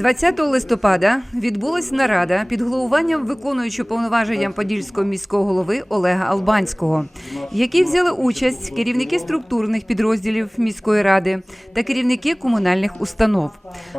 20 листопада відбулась нарада під головуванням виконуючого повноваження Подільського міського голови Олега Албанського, в якій взяли участь керівники структурних підрозділів міської ради та керівники комунальних установ.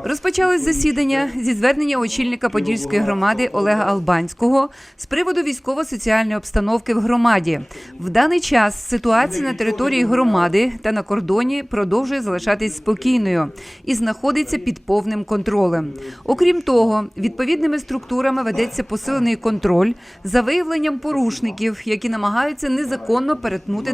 Розпочалось засідання зі звернення очільника Подільської громади Олега Албанського з приводу військово-соціальної обстановки в громаді. В даний час ситуація на території громади та на кордоні продовжує залишатись спокійною і знаходиться під повним контролем. Окрім того, відповідними структурами ведеться посилений контроль за виявленням порушників, які намагаються незаконно перетнути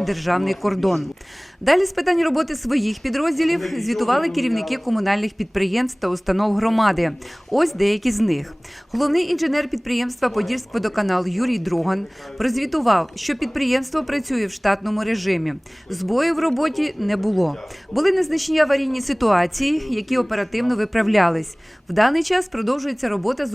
державний кордон. Далі з питань роботи своїх підрозділів звітували керівники комунальних підприємств та установ громади. Ось деякі з них. Головний інженер підприємства Подільськводоканал Юрій Дроган прозвітував, що підприємство працює в штатному режимі. Збою в роботі не було. Були незначні аварійні ситуації, які оперативно виправлялись. В даний час продовжується робота з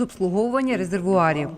обслуговування резервуарів.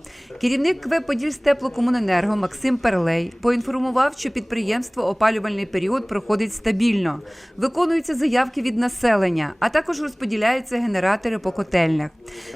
Керівник КВ «Подільстеплокомуненерго» Максим Перлей поінформував, що підприємство опалювальний період проходить стабільно. Виконуються заявки від населення, а також розподіляються генератори по котельнях.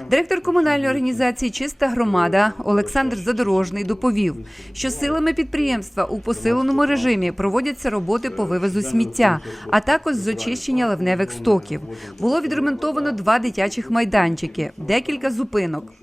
Директор комунальної організації Чиста громада Олександр Задорожний доповів, що силами підприємства у посиленому режимі проводяться роботи по вивезу сміття, а також з очищення ливневих стоків. Було відремонтовано два дитячих майданчики, декілька зупинок.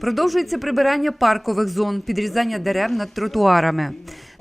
Продовжується прибирання паркових зон, підрізання дерев над тротуарами.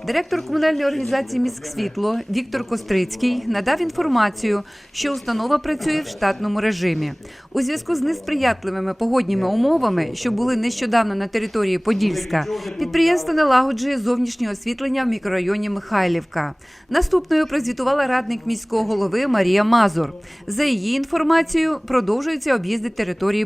Директор комунальної організації «Міськсвітло» Віктор Кострицький надав інформацію, що установа працює в штатному режимі. У зв'язку з несприятливими погодніми умовами, що були нещодавно на території Подільська, підприємство налагоджує зовнішнє освітлення в мікрорайоні Михайлівка. Наступною прозвітувала радник міського голови Марія Мазур. За її інформацією, продовжуються об'їзди території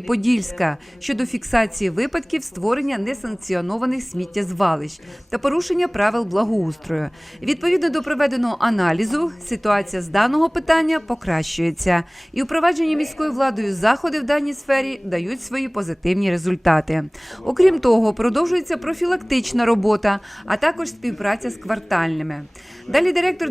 Подільська щодо фіксації випадків створення несанкціонованих сміттєзвалищ та порушення правил благоустрою. Відповідно до проведеного аналізу, ситуація з даного питання покращується, і впроваджені міською владою заходи в даній сфері дають свої позитивні результати. Окрім того, продовжується профілактична робота, а також співпраця з квартальними. Далі директор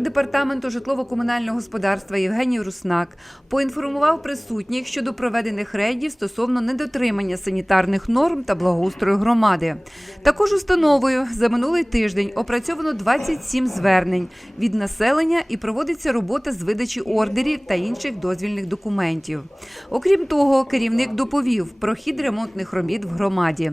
департаменту житлово-комунального господарства Євгеній Руснак поінформував присутніх щодо проведених рейдів стосовно недотримання санітарних норм та благоустрою громади. Також установою за минулий тиждень опрацьовано 27 звернень від населення і проводиться робота з видачі ордерів та інших дозвільних документів. Окрім того, керівник доповів про хід ремонтних робіт в громаді.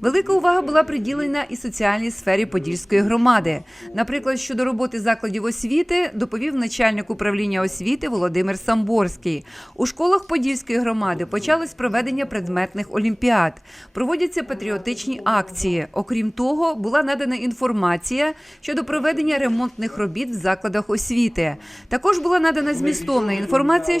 Велика увага була приділена і соціальній сфері Подільської громади. Наприклад, щодо роботи закладів освіти доповів начальник управління освіти Володимир Самборський. У школах Подільської громади почалось проведення предметних олімпіад. Проводяться патріотичні акції. Окрім того, була надана інформація щодо проведення ремонтних робіт в закладах освіти. Також була надана змістовна інформація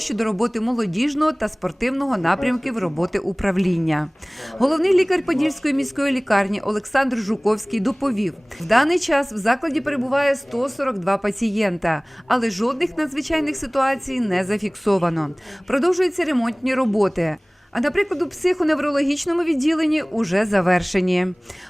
щодо роботи молодіжного та спортивного напрямків роботи управління. Головний лікар Подільської міської лікарні Олександр Жуковський доповів: в даний час в закладі перебуває 142 пацієнта, але жодних надзвичайних ситуацій не зафіксовано. Продовжуються ремонтні роботи. А наприклад, у психоневрологічному відділенні уже завершені.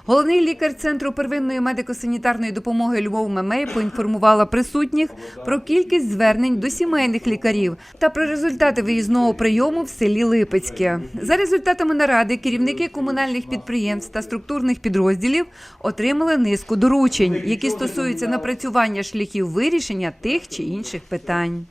Головний лікар центру первинної медико-санітарної допомоги Любов Мемей поінформувала присутніх про кількість звернень до сімейних лікарів та про результати виїзного прийому в селі Липецьке. За результатами наради керівники комунальних підприємств та структурних підрозділів отримали низку доручень, які стосуються напрацювання шляхів вирішення тих чи інших питань.